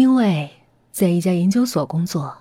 丁卫在一家研究所工作，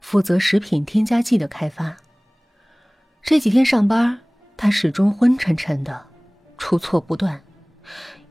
负责食品添加剂的开发。这几天上班，他始终昏沉沉的，出错不断，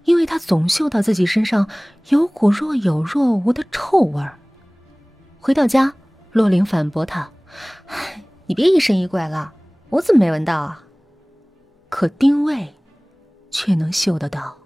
因为他总嗅到自己身上有股若有若无的臭味儿。回到家，洛琳反驳他：“你别疑神疑鬼了，我怎么没闻到啊？”可丁卫却能嗅得到，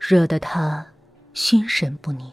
惹得他心神不宁。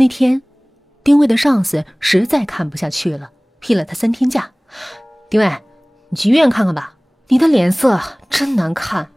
那天，丁卫的上司实在看不下去了，批了他三天假。丁卫，你去医院看看吧，你的脸色真难看。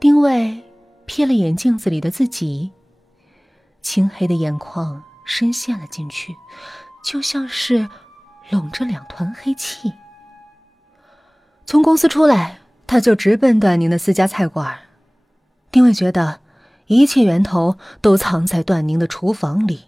丁卫瞥了眼镜子里的自己，青黑的眼眶深陷了进去，就像是笼着两团黑气。从公司出来，他就直奔段宁的私家菜馆。丁卫觉得。一切源头都藏在段宁的厨房里，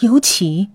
尤其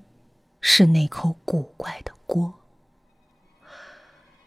是那口古怪的锅。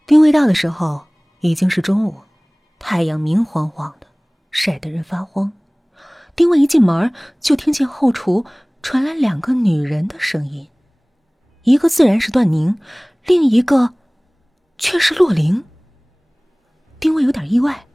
丁卫到的时候已经是中午，太阳明晃晃的，晒得人发慌。丁卫一进门就听见后厨传来两个女人的声音，一个自然是段宁，另一个却是洛灵。丁卫有点意外，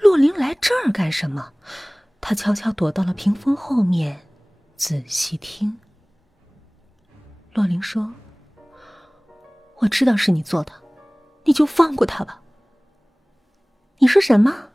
洛灵来这儿干什么？他悄悄躲到了屏风后面，仔细听。洛灵说：“我知道是你做的，你就放过他吧。”你说什么？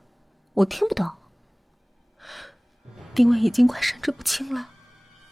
我听不懂。丁伟已经快神志不清了，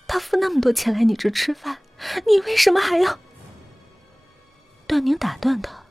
他付那么多钱来你这吃饭，你为什么还要？段宁打断他：“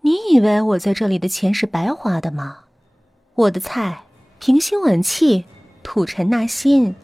你以为我在这里的钱是白花的吗？我的菜。”平心稳气，吐尘纳新，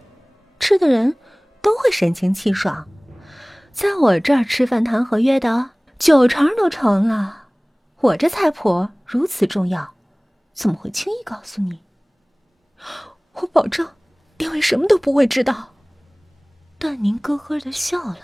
吃的人都会神清气爽。在我这儿吃饭谈合约的，九成都成了。我这菜谱如此重要，怎么会轻易告诉你？我保证，丁伟什么都不会知道。段宁咯咯的笑了，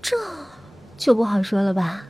这就不好说了吧？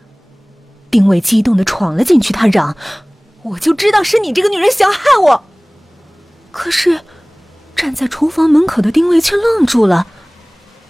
丁伟激动的闯了进去，他嚷。我就知道是你这个女人想害我。可是，站在厨房门口的丁卫却愣住了。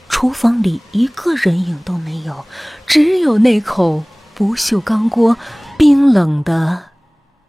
厨房里一个人影都没有，只有那口不锈钢锅冰冷的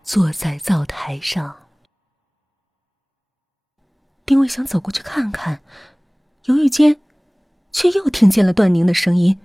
坐在灶台上。丁卫想走过去看看，犹豫间，却又听见了段宁的声音。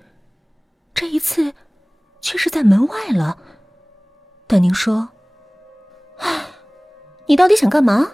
这一次，却是在门外了。段宁说。唉，你到底想干嘛？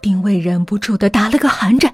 丁卫忍不住的打了个寒颤，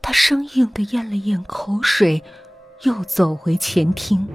他生硬的咽了咽口水，又走回前厅。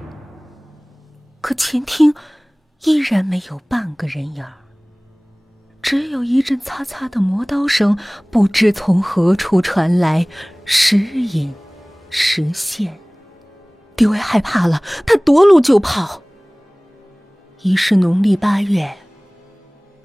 可前厅依然没有半个人影只有一阵擦擦的磨刀声，不知从何处传来，时隐时现。丁卫害怕了，他夺路就跑。已是农历八月。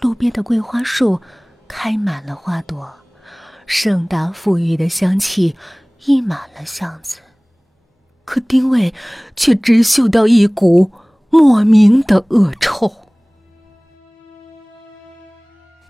路边的桂花树开满了花朵，盛大馥郁的香气溢满了巷子。可丁卫却只嗅到一股莫名的恶臭。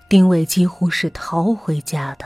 丁卫几乎是逃回家的，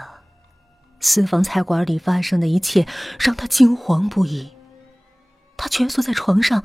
私房菜馆里发生的一切让他惊惶不已。他蜷缩在床上，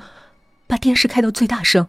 把电视开到最大声。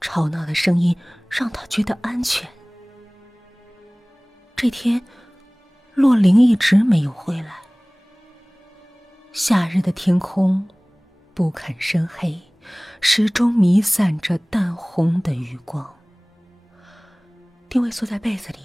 吵闹的声音让他觉得安全。这天，洛灵一直没有回来。夏日的天空不肯深黑，始终弥散着淡红的余光。丁卫缩在被子里，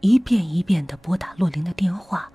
一遍一遍的拨打洛灵的电话，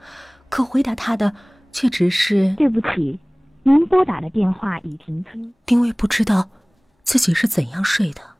可回答他的却只是“对不起，您拨打的电话已停机。”丁卫不知道。自己是怎样睡的？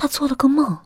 他做了个梦。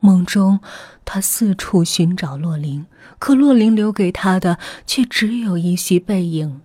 梦中，他四处寻找洛灵，可洛灵留给他的却只有一袭背影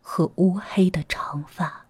和乌黑的长发。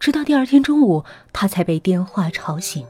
直到第二天中午，他才被电话吵醒。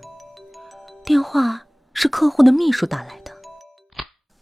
电话是客户的秘书打来的。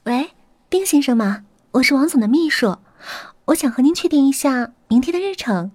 喂，丁先生吗？我是王总的秘书，我想和您确定一下明天的日程，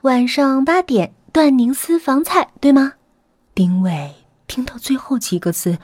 晚上八点。段宁私房菜对吗？丁伟听到最后几个字，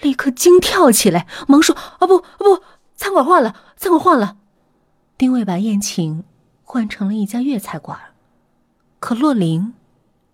立刻惊跳起来，忙说：“啊不不，餐馆换了，餐馆换了。”丁卫把宴请换成了一家粤菜馆，可洛林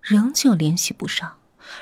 仍旧联系不上，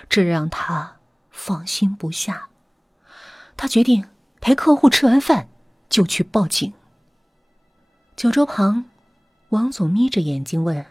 这让他放心不下。他决定陪客户吃完饭就去报警。酒桌旁，王总眯着眼睛问：“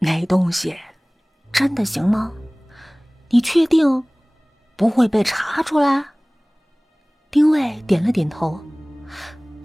那东西真的行吗？你确定不会被查出来？”丁卫点了点头：“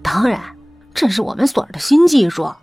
当然，这是我们所的新技术。”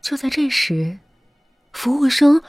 就在这时，服务生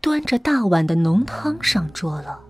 端着大碗的浓汤上桌了。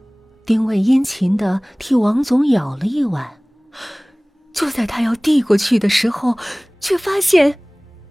丁卫殷勤的替王总舀了一碗。就在他要递过去的时候，却发现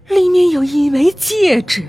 里面有一枚戒指。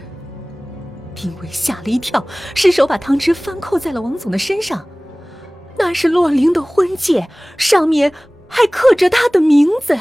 丁伟吓了一跳，伸手把汤汁翻扣在了王总的身上。那是洛灵的婚戒，上面还刻着他的名字。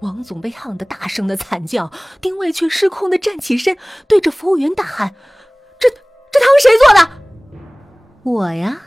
王总被烫得大声的惨叫，丁伟却失控的站起身，对着服务员大喊：“这这汤谁做的？我呀！”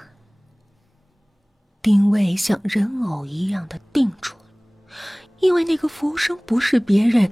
丁伟像人偶一样的定住了，因为那个服务生不是别人，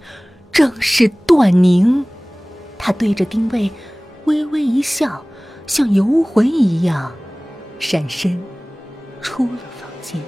正是段宁。他对着丁卫微微一笑，像游魂一样闪身出了房间。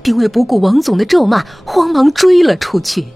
丁卫不顾王总的咒骂，慌忙追了出去。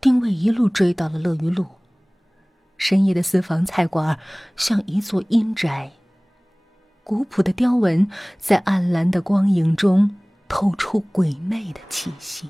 丁卫一路追到了乐于路，深夜的私房菜馆像一座阴宅。古朴的雕纹在暗蓝的光影中透出鬼魅的气息。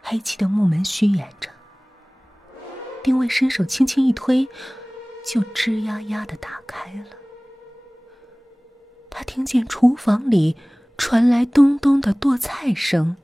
黑漆的木门虚掩着，丁卫伸手轻轻一推，就吱呀呀的打开了。他听见厨房里传来咚咚的剁菜声，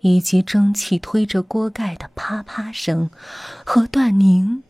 以及蒸汽推着锅盖的啪啪声，和段宁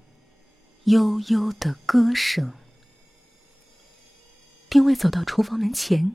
悠悠的歌声。丁卫走到厨房门前，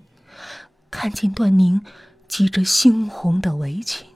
看见段宁系着猩红的围裙。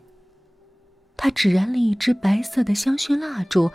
他只燃了一支白色的香薰蜡烛，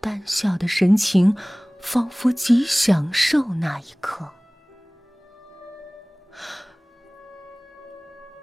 淡笑的神情仿佛极享受那一刻。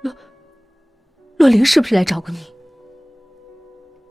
洛洛灵是不是来找过你？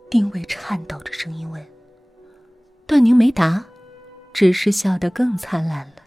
丁伟颤抖着声音问。段宁没答，只是笑得更灿烂了。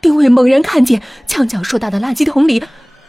丁伟猛然看见墙角硕大的垃圾桶里，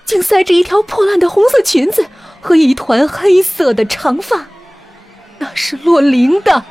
竟塞着一条破烂的红色裙子和一团黑色的长发，那是洛灵的。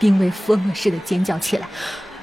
丁伟疯了似的尖叫起来：“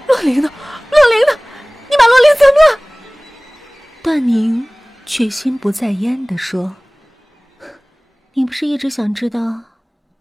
洛灵呢？洛灵呢？你把洛灵怎么了？”段宁却心不在焉的说：“你不是一直想知道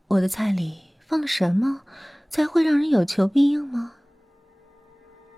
我的菜里放了什么，才会让人有求必应吗？”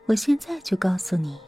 我现在就告诉你，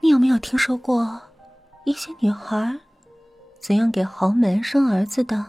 你有没有听说过一些女孩怎样给豪门生儿子的？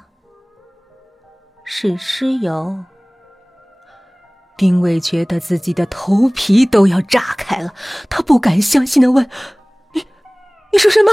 是尸油。丁伟觉得自己的头皮都要炸开了，他不敢相信的问：“你，你说什么？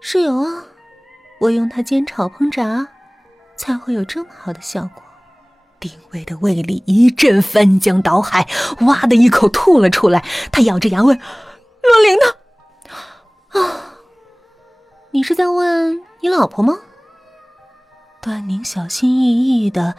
是油啊，我用它煎炒烹炸，才会有这么好的效果。”丁伟的胃里一阵翻江倒海，哇的一口吐了出来。他咬着牙问：“若灵呢？”啊，你是在问你老婆吗？段宁小心翼翼的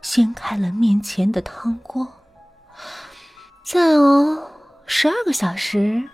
掀开了面前的汤锅，再熬十二个小时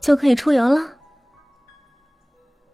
就可以出油了。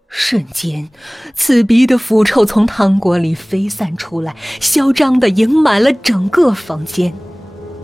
瞬间，刺鼻的腐臭从汤锅里飞散出来，嚣张的盈满了整个房间。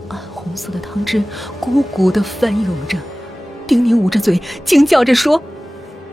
暗红色的汤汁鼓鼓的翻涌着，丁宁捂着嘴惊叫着说：“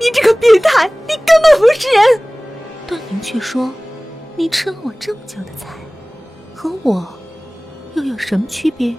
你这个变态，你根本不是人！”段宁却说：“你吃了我这么久的菜，和我又有什么区别？”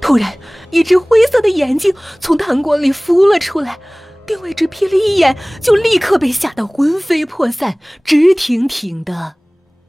突然，一只灰色的眼睛从糖果里浮了出来。丁伟只瞥了一眼，就立刻被吓得魂飞魄散，直挺挺的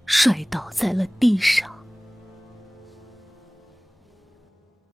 摔倒在了地上。